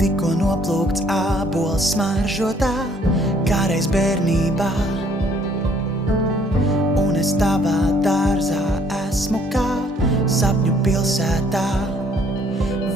tikko noplūkts ābols smaržotā, kā reiz bērnībā. Un es tavā dārzā esmu kā sapņu pilsētā.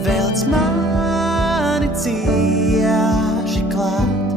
Velc mani cieši klāt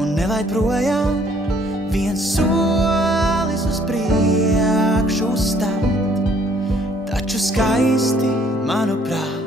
un nelaid projām viens solis uz priekšu stāt. Taču skaisti, manuprāt,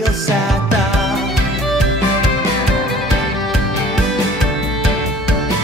meitene pilsētā.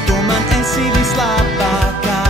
Tu man esi vislabākā.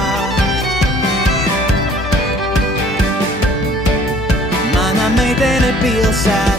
Mana meitene pilsētā.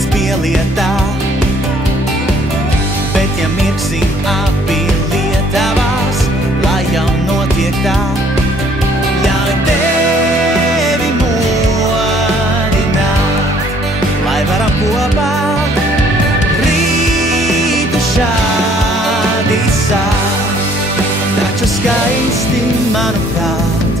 manuprāt,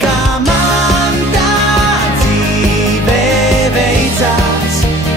kā man tā dzīve veicās,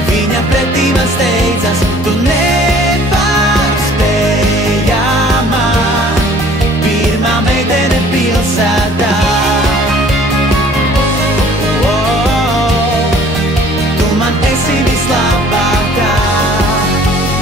viņa pretī man steidzas, tu nepārspējamā, pirmā meitene pilsētā. Oh, oh, oh, tu man esi vislabākā,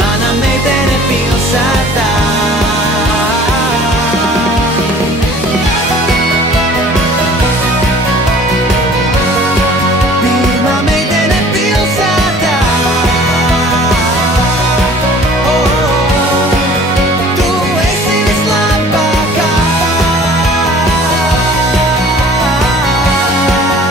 mana meitene pilsētā.